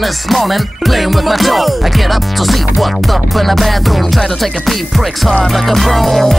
this morning, playing with my toe. I get up to see what's up in the bathroom, try to take a pee, pricks hard like a broom.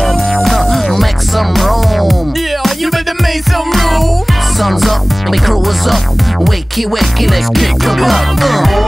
Huh, make some room. Yeah, you better make some room. Sun's up, my crew is up, wakey wakey, let's kick the butt. Uh.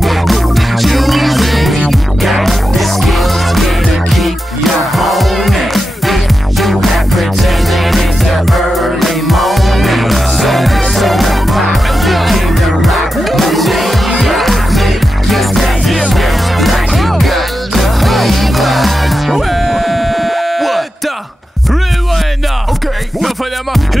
The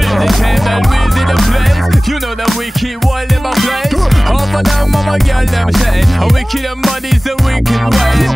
the place. You know that wicked world never plays Half mama girl them say. Wicked way.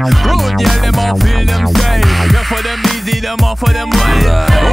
Girl them all feel them safe. For them easy them all for them way.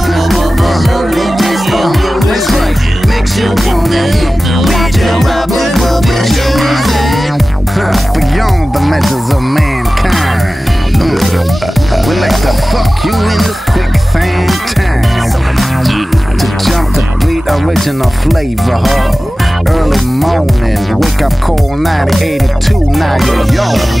In the flavor, huh? Early morning, wake up call 9082, now you're yawning.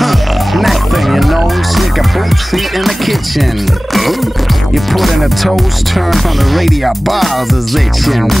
Huh, next thing you know, sneak a boot seat in the kitchen. You put in a toast, turn on the radio, bars is itching.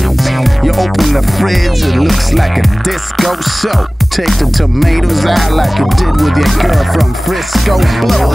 You open the fridge, it looks like a disco show. Take the tomatoes out like you did with your girl from Frisco. Blow.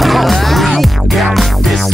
Got this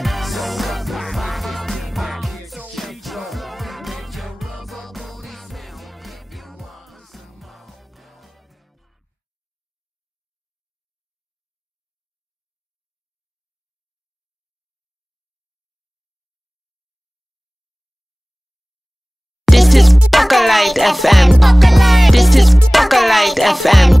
Buckalite FM. This is Buckalite FM.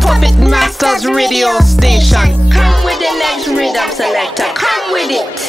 Puppet Masters Radio Station. Come with the next rhythm selector. Come with it.